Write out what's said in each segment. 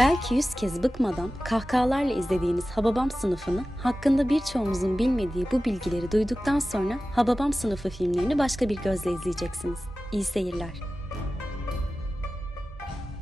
Belki yüz kez bıkmadan kahkahalarla izlediğiniz Hababam sınıfını hakkında birçoğumuzun bilmediği bu bilgileri duyduktan sonra Hababam sınıfı filmlerini başka bir gözle izleyeceksiniz. İyi seyirler.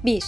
1.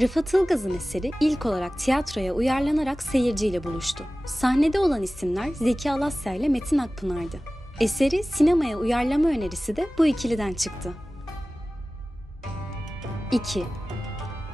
Rıfat Ilgaz'ın eseri ilk olarak tiyatroya uyarlanarak seyirciyle buluştu. Sahnede olan isimler Zeki Alasya ile Metin Akpınar'dı. Eseri sinemaya uyarlama önerisi de bu ikiliden çıktı. 2.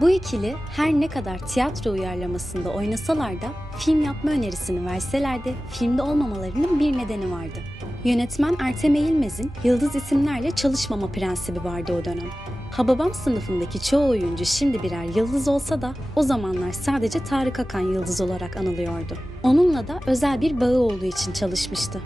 Bu ikili her ne kadar tiyatro uyarlamasında oynasalar da film yapma önerisini verseler de filmde olmamalarının bir nedeni vardı. Yönetmen Ertem Eğilmez'in yıldız isimlerle çalışmama prensibi vardı o dönem. Hababam sınıfındaki çoğu oyuncu şimdi birer yıldız olsa da o zamanlar sadece Tarık Akan yıldız olarak anılıyordu. Onunla da özel bir bağı olduğu için çalışmıştı.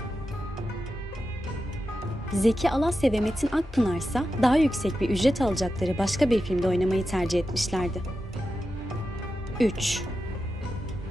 Zeki Alasya ve Metin Akpınar ise daha yüksek bir ücret alacakları başka bir filmde oynamayı tercih etmişlerdi. 3.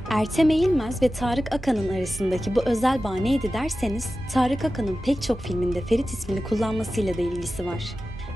Ertem Eğilmez ve Tarık Akan'ın arasındaki bu özel bağ neydi derseniz, Tarık Akan'ın pek çok filminde Ferit ismini kullanmasıyla da ilgisi var.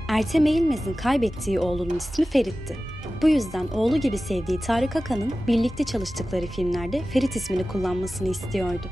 Ertem Eğilmez'in kaybettiği oğlunun ismi Ferit'ti. Bu yüzden oğlu gibi sevdiği Tarık Akan'ın birlikte çalıştıkları filmlerde Ferit ismini kullanmasını istiyordu.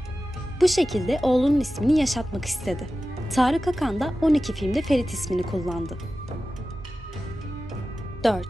Bu şekilde oğlunun ismini yaşatmak istedi. Tarık Akan da 12 filmde Ferit ismini kullandı. 4.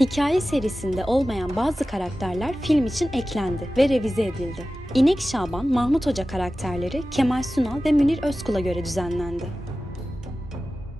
Hikaye serisinde olmayan bazı karakterler film için eklendi ve revize edildi. İnek Şaban, Mahmut Hoca karakterleri Kemal Sunal ve Münir Özkul'a göre düzenlendi.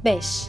5.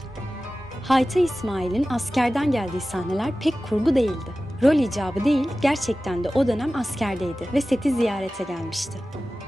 Hayta İsmail'in askerden geldiği sahneler pek kurgu değildi. Rol icabı değil, gerçekten de o dönem askerdeydi ve seti ziyarete gelmişti.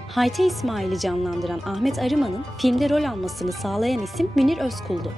Hayta İsmail'i canlandıran Ahmet Arıman'ın filmde rol almasını sağlayan isim Münir Özkul'du.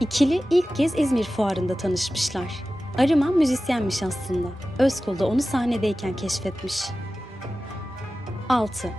İkili ilk kez İzmir Fuarı'nda tanışmışlar. Arıman müzisyenmiş aslında. Özkul da onu sahnedeyken keşfetmiş. 6.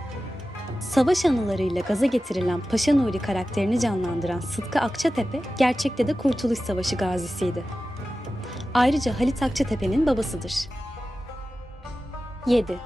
Savaş anılarıyla gaza getirilen Paşa Nuri karakterini canlandıran Sıtkı Akçatepe gerçekte de Kurtuluş Savaşı gazisiydi. Ayrıca Halit Akçatepe'nin babasıdır. 7.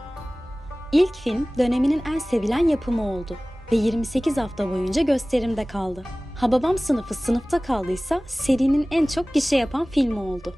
İlk film döneminin en sevilen yapımı oldu ve 28 hafta boyunca gösterimde kaldı. Hababam sınıfı sınıfta kaldıysa serinin en çok gişe yapan filmi oldu.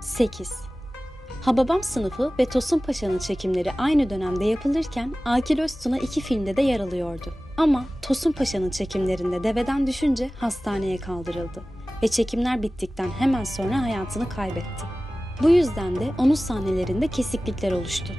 8. Hababam sınıfı ve Tosun Paşa'nın çekimleri aynı dönemde yapılırken Akil Öztun'a iki filmde de yer alıyordu. Ama Tosun Paşa'nın çekimlerinde deveden düşünce hastaneye kaldırıldı ve çekimler bittikten hemen sonra hayatını kaybetti. Bu yüzden de onun sahnelerinde kesiklikler oluştu.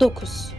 9.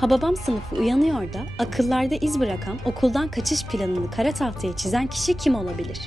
Hababam sınıfı uyanıyor da akıllarda iz bırakan okuldan kaçış planını kara tahtaya çizen kişi kim olabilir?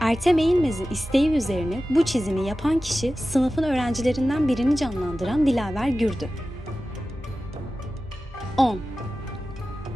Ertem Eğilmez'in isteği üzerine bu çizimi yapan kişi sınıfın öğrencilerinden birini canlandıran Dilaver Gürdü. 10.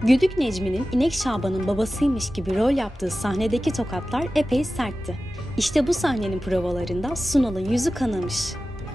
Güdük Necmi'nin İnek Şaban'ın babasıymış gibi rol yaptığı sahnedeki tokatlar epey sertti. İşte bu sahnenin provalarında Sunal'ın yüzü kanamış.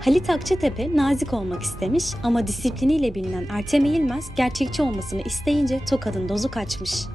Halit Akçatepe nazik olmak istemiş ama disipliniyle bilinen Ertem Eğilmez gerçekçi olmasını isteyince tokadın dozu kaçmış.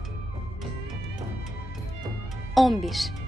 11.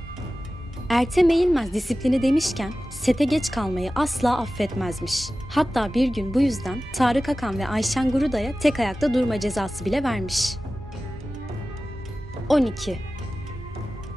Ertem Eğilmez disiplini demişken sete geç kalmayı asla affetmezmiş. Hatta bir gün bu yüzden Tarık Akan ve Ayşen Guruday'a tek ayakta durma cezası bile vermiş. 12.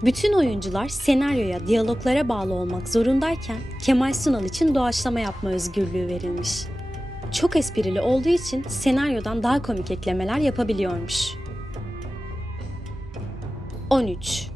Bütün oyuncular senaryoya, diyaloglara bağlı olmak zorundayken Kemal Sunal için doğaçlama yapma özgürlüğü verilmiş. Çok esprili olduğu için senaryodan daha komik eklemeler yapabiliyormuş. 13.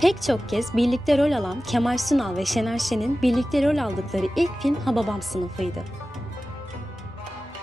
Pek çok kez birlikte rol alan Kemal Sunal ve Şener Şen'in birlikte rol aldıkları ilk film Hababam sınıfıydı.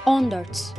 14.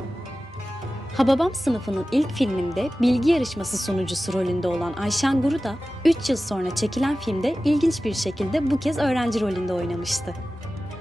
Hababam sınıfının ilk filminde bilgi yarışması sunucusu rolünde olan Ayşen Guru da 3 yıl sonra çekilen filmde ilginç bir şekilde bu kez öğrenci rolünde oynamıştı.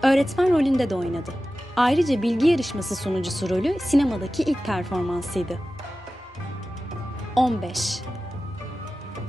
Öğretmen rolünde de oynadı. Ayrıca bilgi yarışması sunucusu rolü sinemadaki ilk performansıydı. 15.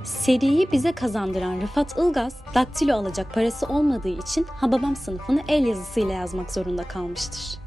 Seriyi bize kazandıran Rıfat Ilgaz, daktilo alacak parası olmadığı için Hababam sınıfını el yazısıyla yazmak zorunda kalmıştır.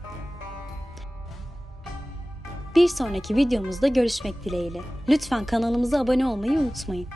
Bir sonraki videomuzda görüşmek dileğiyle. Lütfen kanalımıza abone olmayı unutmayın.